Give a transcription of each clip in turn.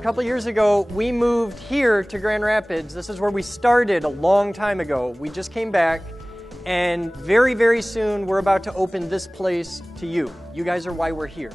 couple years ago, we moved here to Grand Rapids. This is where we started a long time ago. We just came back, and very, very soon we're about to open this place to you. You guys are why we're here.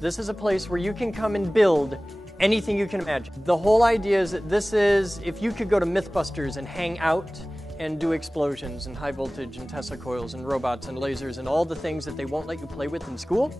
This is a place where you can come and build anything you can imagine. The whole idea is that this is if you could go to Mythbusters and hang out and do explosions and high voltage and Tesla coils and robots and lasers and all the things that they won't let you play with in school.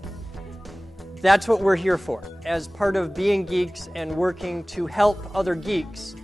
That's what we're here for. As part of being geeks and working to help other geeks,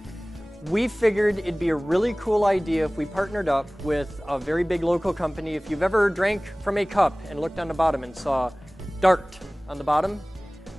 we figured it'd be a really cool idea if we partnered up with a very big local company. If you've ever drank from a cup and looked on the bottom and saw Dart on the bottom,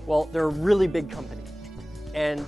well, they're a really big company. And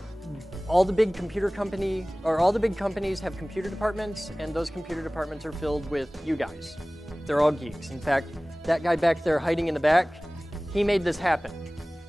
all the big computer company or all the big companies have computer departments and those computer departments are filled with you guys. They're all geeks. In fact, that guy back there hiding in the back, he made this happen.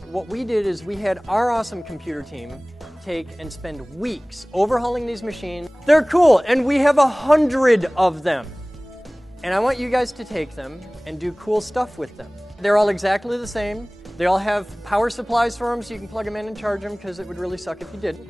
What we did is we had our awesome computer team take and spend weeks overhauling these machines. They're cool, and we have a hundred of them. And I want you guys to take them and do cool stuff with them. They're all exactly the same. They all have power supplies for them so you can plug them in and charge them because it would really suck if you didn't.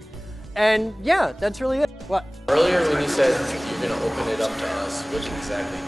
And yeah, that's really it. What? Earlier when you said you're going to open it up to us, what exactly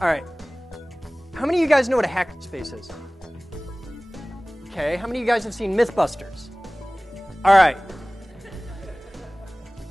All right. How many of you guys know what a hackerspace is? Okay, how many of you guys have seen Mythbusters? All right.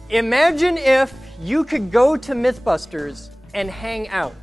Imagine if you could go to Mythbusters and hang out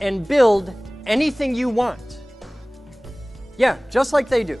and build anything you want. Yeah, just like they do.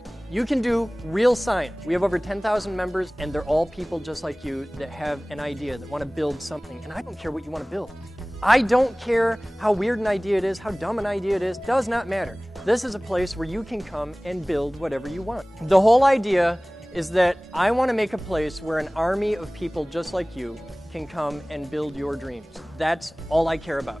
You can do real science. We have over 10,000 members, and they're all people just like you that have an idea, that want to build something. And I don't care what you want to build. I don't care how weird an idea it is, how dumb an idea it is, does not matter. This is a place where you can come and build whatever you want. The whole idea is that I want to make a place where an army of people just like you can come and build your dreams. That's all I care about.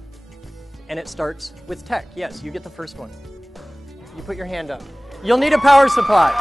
And it starts with tech. Yes, you get the first one. You put your hand up. You'll need a power supply.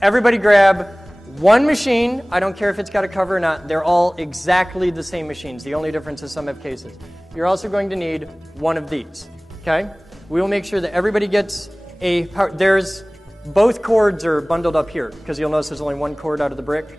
Everybody grab one machine. I don't care if it's got a cover or not. They're all exactly the same machines. The only difference is some have cases. You're also going to need one of these. Okay? We will make sure that everybody gets a power. There's both cords are bundled up here because you'll notice there's only one cord out of the brick.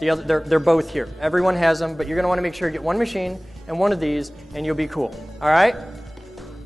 The other, they're, they're both here. Everyone has them, but you're going to want to make sure you get one machine and one of these, and you'll be cool. All right?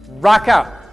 Rock out.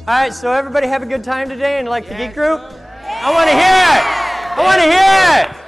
All right, so everybody have a good time today and like the Geek Group? I want to hear it! I want to hear it!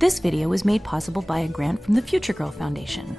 This video was made possible by a grant from the Future Girl Foundation.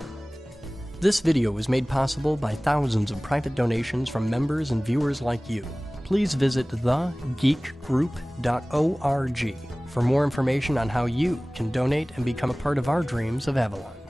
This video was made possible by thousands of private donations from members and viewers like you. Please visit thegeekgroup.org for more information on how you can donate and become a part of our dreams of Avalon.